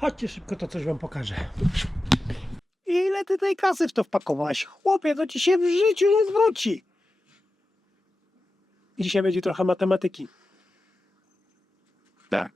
Chodźcie szybko, to coś wam pokażę. Ile ty tej kasy w to wpakowałeś? Chłopie, to ci się w życiu nie zwróci. Dzisiaj będzie trochę matematyki. Tak.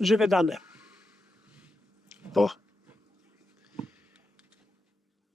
Żywe dane. O,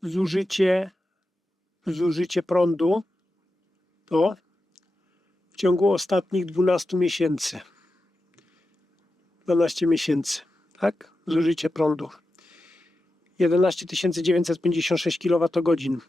Zużycie, zużycie prądu to w ciągu ostatnich 12 miesięcy. 12 miesięcy, tak? Zużycie prądu. 11 956 kWh.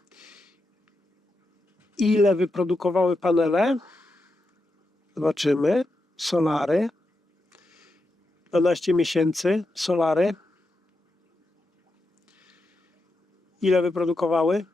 Ile wyprodukowały panele? Zobaczymy. Solary. 12 miesięcy. Solary. Ile wyprodukowały?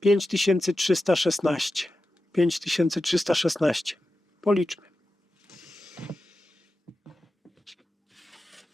5316. 5316. Policzmy.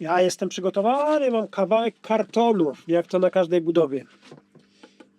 Ja jestem przygotowany, mam kawałek kartonu, jak to na każdej budowie.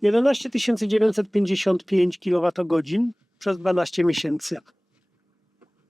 11 955 kWh przez 12 miesięcy.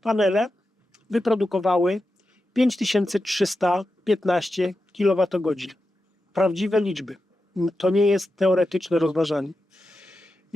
Panele wyprodukowały 5315 kWh. Prawdziwe liczby. To nie jest teoretyczne rozważanie.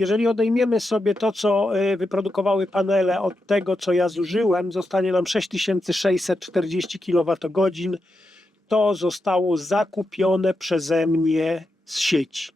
Jeżeli odejmiemy sobie to, co y, wyprodukowały panele od tego, co ja zużyłem, zostanie nam 6640 kWh. To zostało zakupione przeze mnie z sieci.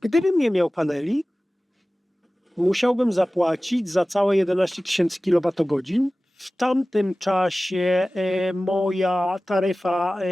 Gdybym nie miał paneli, musiałbym zapłacić za całe 11 tysięcy kWh. W tamtym czasie e, moja taryfa e,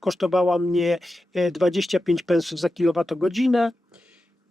kosztowała mnie e, 25 pensów za kilowatogodzinę.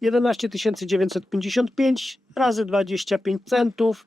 11 955 razy 25 centów.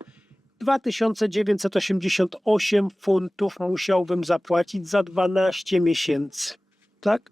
2988 funtów musiałbym zapłacić za 12 miesięcy. Tak?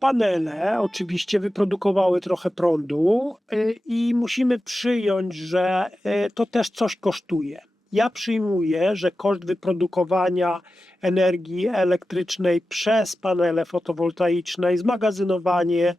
Panele oczywiście wyprodukowały trochę prądu y, i musimy przyjąć, że y, to też coś kosztuje. Ja przyjmuję, że koszt wyprodukowania energii elektrycznej przez panele fotowoltaiczne i zmagazynowanie y,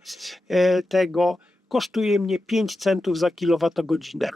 tego kosztuje mnie 5 centów za kilowatogodzinę.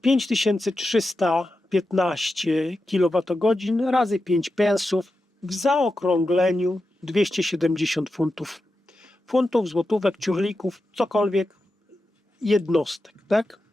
5315 kWh razy 5 pensów w zaokrągleniu 270 funtów. Funtów, złotówek, ciurlików, cokolwiek, jednostek, tak?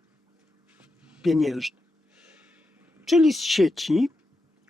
Pieniężnych. Czyli z sieci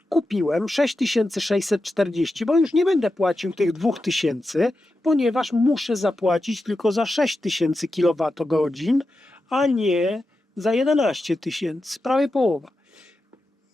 kupiłem 6640, bo już nie będę płacił tych 2000, ponieważ muszę zapłacić tylko za 6000 kWh, a nie za 11 tysięcy, prawie połowa.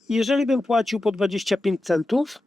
Jeżeli bym płacił po 25 centów,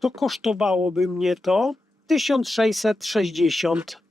to kosztowałoby mnie to 1660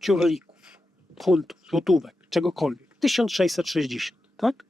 ciurlików, funtów, złotówek, czegokolwiek. 1660, tak?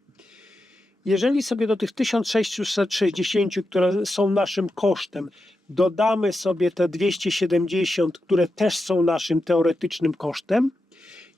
Jeżeli sobie do tych 1660, które są naszym kosztem, dodamy sobie te 270, które też są naszym teoretycznym kosztem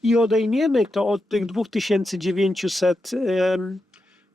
i odejmiemy to od tych 2900 em,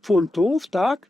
funtów, tak?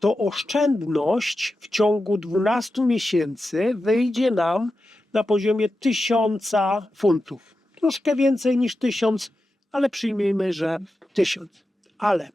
to oszczędność w ciągu 12 miesięcy wyjdzie nam na poziomie 1000 funtów. Troszkę więcej niż 1000, ale przyjmijmy, że 1000. Ale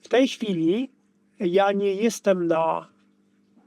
w tej chwili ja nie jestem na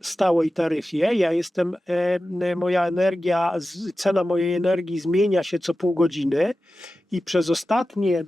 stałej taryfie. Ja jestem, e, moja energia, cena mojej energii zmienia się co pół godziny i przez ostatnie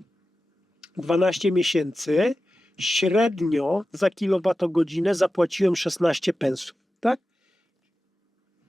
12 miesięcy średnio za kilowatogodzinę zapłaciłem 16 pensów, tak?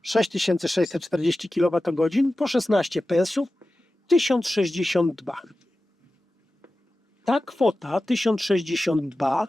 6640 kWh po 16 pensów 1062. Ta kwota 1062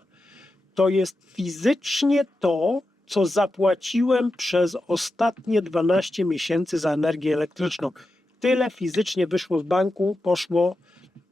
to jest fizycznie to, co zapłaciłem przez ostatnie 12 miesięcy za energię elektryczną. Tyle fizycznie wyszło z banku, poszło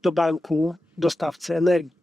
do banku dostawcy energii.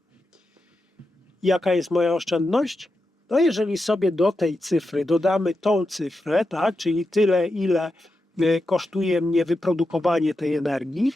Jaka jest moja oszczędność? No jeżeli sobie do tej cyfry dodamy tą cyfrę, tak, czyli tyle, ile e, kosztuje mnie wyprodukowanie tej energii,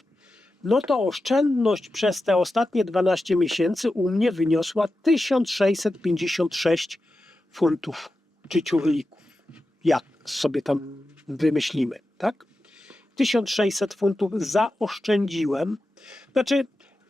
no to oszczędność przez te ostatnie 12 miesięcy u mnie wyniosła 1656 funtów czy. Jak sobie tam wymyślimy, tak? 1600 funtów zaoszczędziłem. Znaczy,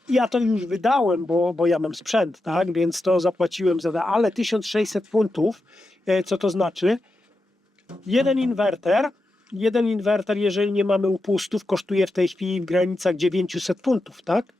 ja to już wydałem, bo, bo ja mam sprzęt, tak? Więc to zapłaciłem za. Ale 1600 funtów, e, co to znaczy? Jeden inwerter, jeden inwerter, jeżeli nie mamy upustów, kosztuje w tej chwili w granicach 900 funtów, tak?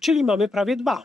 Czyli mamy prawie dwa.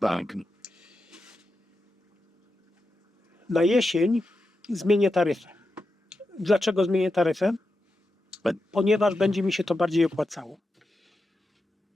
Tak. Na jesień zmienię taryfę. Dlaczego zmienię taryfę? Ponieważ będzie mi się to bardziej opłacało.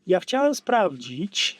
Ja chciałem sprawdzić,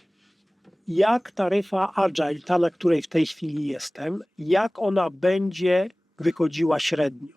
jak taryfa Agile, ta na której w tej chwili jestem, jak ona będzie wychodziła średnio.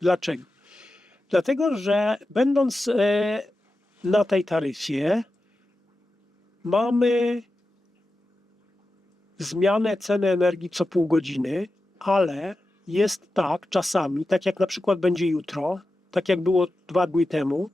Dlaczego? Dlatego, że będąc e, na tej taryfie, mamy zmianę ceny energii co pół godziny, ale jest tak czasami, tak jak na przykład będzie jutro, tak jak było dwa dni temu.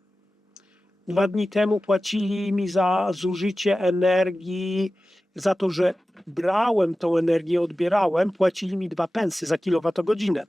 Dwa dni temu płacili mi za zużycie energii, za to, że brałem tą energię, odbierałem, płacili mi dwa pensy za kilowatogodzinę.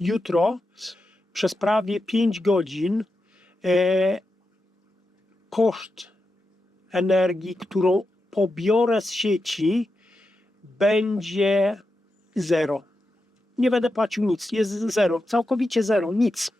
Jutro przez prawie 5 godzin e, koszt energii, którą pobiorę z sieci, będzie zero. Nie będę płacił nic, jest zero, całkowicie zero, nic.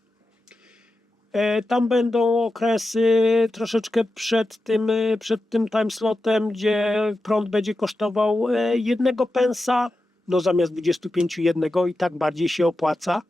E, Tam będą okresy troszeczkę przed tym, e, przed tym timeslotem, gdzie prąd będzie kosztował e, jednego pensa, no zamiast 25 jednego i tak bardziej się opłaca,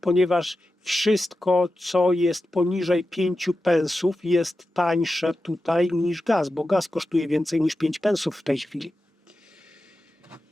ponieważ wszystko, co jest poniżej 5 pensów, jest tańsze tutaj niż gaz, bo gaz kosztuje więcej niż 5 pensów w tej chwili.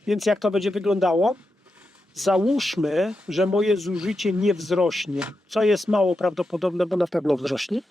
Więc jak to będzie wyglądało? Załóżmy, że moje zużycie nie wzrośnie, co jest mało prawdopodobne, bo na pewno wzrośnie.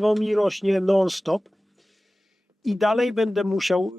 Bo mi rośnie non-stop i dalej będę musiał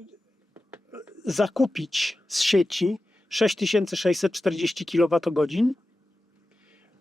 zakupić z sieci 6640 kWh.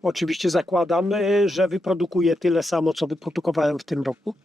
Oczywiście zakładam, y, że wyprodukuję tyle samo, co wyprodukowałem w tym roku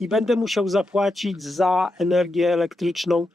i będę musiał zapłacić za energię elektryczną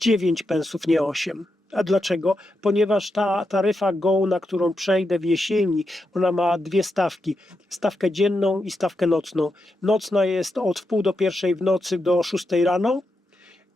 9 pensów, nie 8. A dlaczego? Ponieważ ta taryfa Go, na którą przejdę w jesieni, ona ma dwie stawki. Stawkę dzienną i stawkę nocną. Nocna jest od wpół do pierwszej w nocy do 6 rano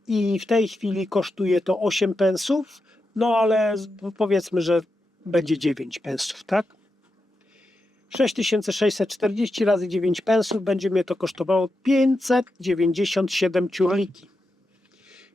i w tej chwili kosztuje to 8 pensów, no ale powiedzmy, że będzie 9 pensów, tak? 6640 razy 9 pensów będzie mnie to kosztowało 597 ciurliki.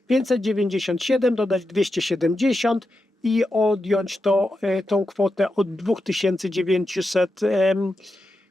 597 dodać 270 i odjąć to, e, tą kwotę od 2900, em,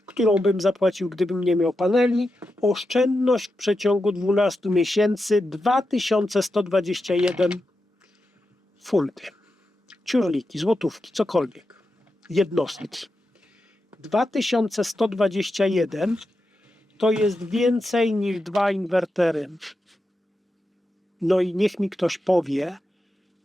którą bym zapłacił, gdybym nie miał paneli. Oszczędność w przeciągu 12 miesięcy 2121 funty. Ciurliki, złotówki, cokolwiek. Jednostki. 2121 to jest więcej niż dwa inwertery. No i niech mi ktoś powie,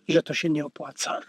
że to się nie opłaca.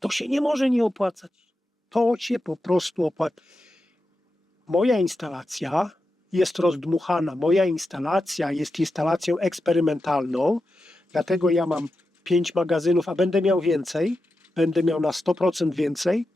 To się nie może nie opłacać. To się po prostu opłaca. Moja instalacja jest rozdmuchana. Moja instalacja jest instalacją eksperymentalną, dlatego ja mam pięć magazynów, a będę miał więcej. Będę miał na 100% więcej.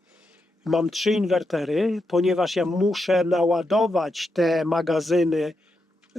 Mam trzy inwertery, ponieważ ja muszę naładować te magazyny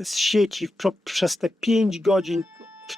z sieci przez te 5 godzin,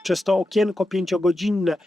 przez to okienko pięciogodzinne,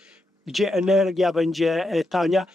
gdzie energia będzie e, tania,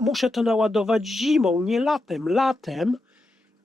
muszę to naładować zimą, nie latem. Latem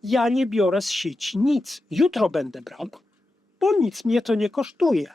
ja nie biorę z sieci nic. Jutro będę brał, bo nic mnie to nie kosztuje.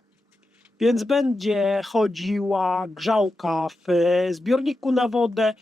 Więc będzie chodziła grzałka w e, zbiorniku na wodę,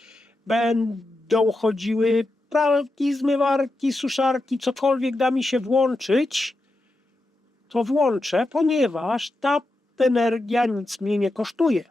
będą chodziły pralki, zmywarki, suszarki, cokolwiek da mi się włączyć, to włączę, ponieważ ta energia nic mnie nie kosztuje.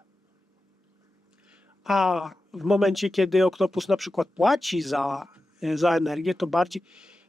A w momencie, kiedy Oktopus na przykład płaci za, za energię, to bardziej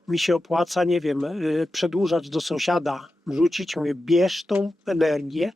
mi się opłaca, nie wiem, y, przedłużać do sąsiada, rzucić, mówię, bierz tą energię,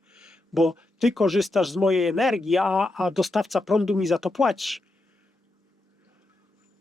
bo ty korzystasz z mojej energii, a, a dostawca prądu mi za to płaci.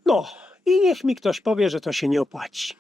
No i niech mi ktoś powie, że to się nie opłaci.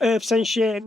E, W sensie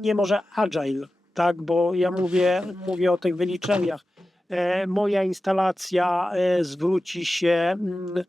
nie może agile, tak, bo ja mówię, mówię o tych wyliczeniach. E, Moja instalacja e, zwróci się mm,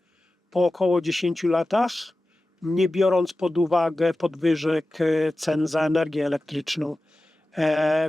po około 10 latach. nie biorąc pod uwagę podwyżek e, cen za energię elektryczną,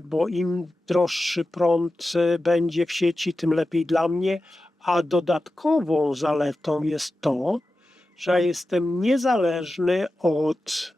bo im droższy prąd będzie w sieci, tym lepiej dla mnie. A dodatkową zaletą jest to, że jestem niezależny od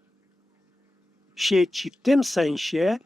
sieci w tym sensie,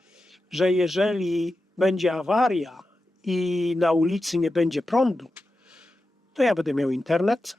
że jeżeli będzie awaria i na ulicy nie będzie prądu, to ja będę miał internet,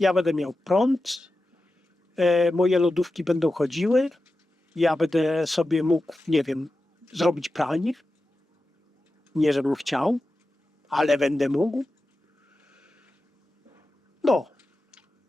ja będę miał prąd, e, moje lodówki będą chodziły, ja będę sobie mógł, nie wiem, zrobić pranie. Nie, żebym chciał, ale będę mógł. No,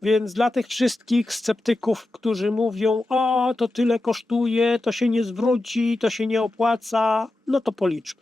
więc dla tych wszystkich sceptyków, którzy mówią, o to tyle kosztuje, to się nie zwróci, to się nie opłaca, no to policzmy.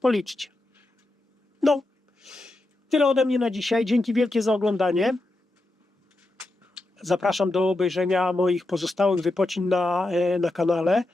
Policzcie. No, tyle ode mnie na dzisiaj. Dzięki wielkie za oglądanie. Zapraszam do obejrzenia moich pozostałych wypocin na, e, na kanale.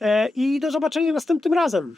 E, I do zobaczenia następnym razem.